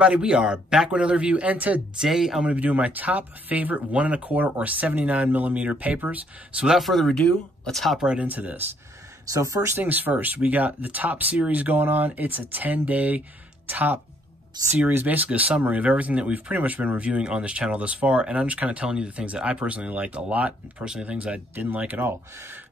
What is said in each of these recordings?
Everybody, we are back with another review, and today I'm going to be doing my top favorite one and a quarter or 79 millimeter papers. So without further ado, let's hop right into this. So first things first, we got the top series going on. It's a 10 day top series, basically a summary of everything that we've pretty much been reviewing on this channel thus far, and I'm just kind of telling you the things that I personally liked a lot, and personally things I didn't like at all.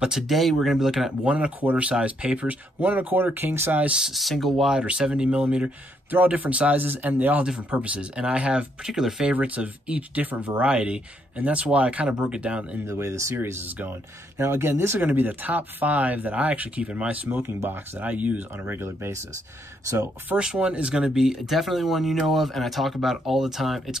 But today we're going to be looking at one and a quarter size papers, one and a quarter king size, single wide, or 70 millimeter. They're all different sizes and they all have different purposes. And I have particular favorites of each different variety, and that's why I kind of broke it down in the way the series is going. Now, again, this is going to be the top five that I actually keep in my smoking box that I use on a regular basis. So, first one is going to be definitely one you know of, and I talk about all the time. It's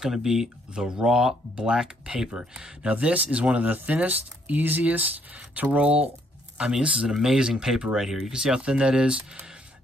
going to be the raw black paper. Now, this is one of the thinnest, easiest to I mean, this is an amazing paper right here. You can see how thin that is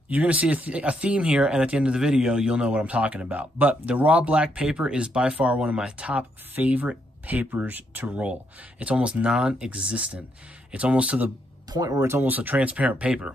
you're going to see a, th a, theme here, and at the end of the video, you'll know what I'm talking about. But the raw black paper is by far one of my top favorite papers to roll. It's almost non-existent. It's almost to the point where it's almost a transparent paper.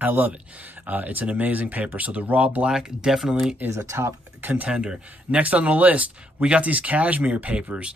I love it. Uh, it's an amazing paper. So the raw black definitely is a top contender. Next on the list, we got these cashmere papers.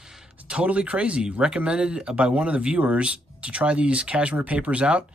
Totally crazy. Recommended by one of the viewers to try these cashmere papers out.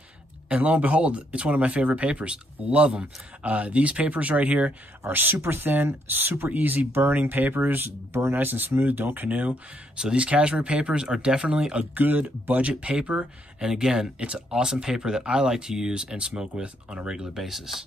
And lo and behold, it's one of my favorite papers. Love them. Uh, these papers right here are super thin, super easy burning papers. Burn nice and smooth, don't canoe. So these cashmere papers are definitely a good budget paper. And again, it's an awesome paper that I like to use and smoke with on a regular basis.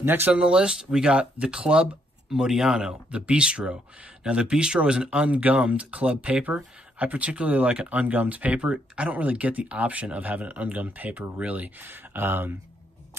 Next on the list, we got the Club Modiano, the Bistro. Now, the Bistro is an ungummed club paper. I particularly like an ungummed paper. I don't really get the option of having an ungummed paper, really. Um,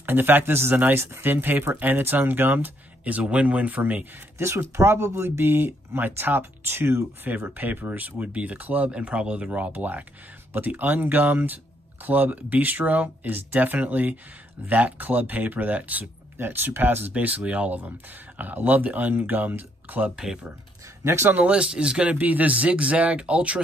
and the fact this is a nice thin paper and it's ungummed is a win-win for me. This would probably be my top two favorite papers would be the Club and probably the Raw Black. But the ungummed Club Bistro is definitely that club paper that that surpasses basically all of them. Uh, I love the ungummed club paper. Next on the list is going to be the Zigzag Ultra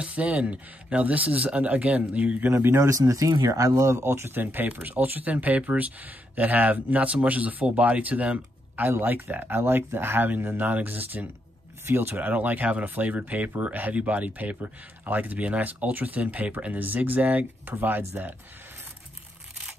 Thin. Now, this is, an, again, you're going to be noticing the theme here. I love ultra thin papers. Ultra thin papers that have not so much as a full body to them. I like that. I like the, having the non existent feel to it. I don't like having a flavored paper, a heavy bodied paper. I like it to be a nice ultra thin paper, and the Zigzag provides that.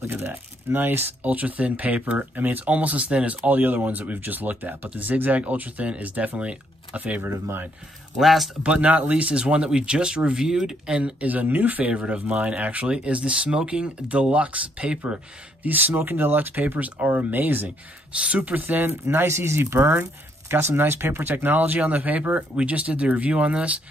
Look at that. Nice ultra thin paper. I mean, it's almost as thin as all the other ones that we've just looked at, but the Zigzag Ultra Thin is definitely a favorite of mine. Last but not least is one that we just reviewed and is a new favorite of mine actually is the Smoking Deluxe paper. These Smoking Deluxe papers are amazing. Super thin, nice easy burn. Got some nice paper technology on the paper. We just did the review on this.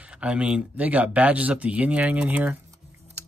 I mean, they got badges up the yin yang in here.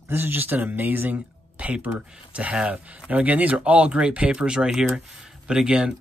This is just an amazing paper to have. Now, again, these are all great papers right here, but again,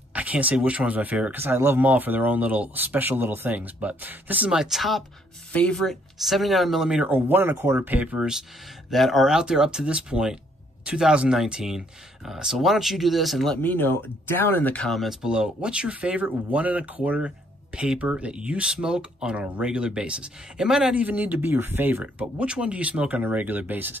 I can't say which one's my favorite because I love them all for their own little special little things. But this is my top favorite 79 millimeter or one and a quarter papers that are out there up to this point 2019. Uh, so why don't you do this and let me know down in the comments below what's your favorite one and a quarter paper that you smoke on a regular basis. It might not even need to be your favorite, but which one do you smoke on a regular basis?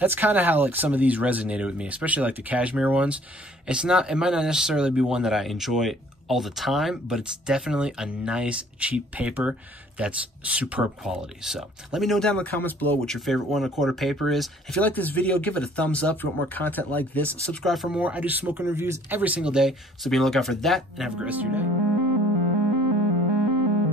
That's kind of how like some of these resonated with me, especially like the cashmere ones. It's not it might not necessarily be one that I enjoy all the time, but it's definitely a nice cheap paper that's superb quality. So let me know down in the comments below what your favorite one and a quarter paper is. If you like this video, give it a thumbs up. If you want more content like this, subscribe for more. I do smoking reviews every single day, so be on the lookout for that and have a great rest of your day.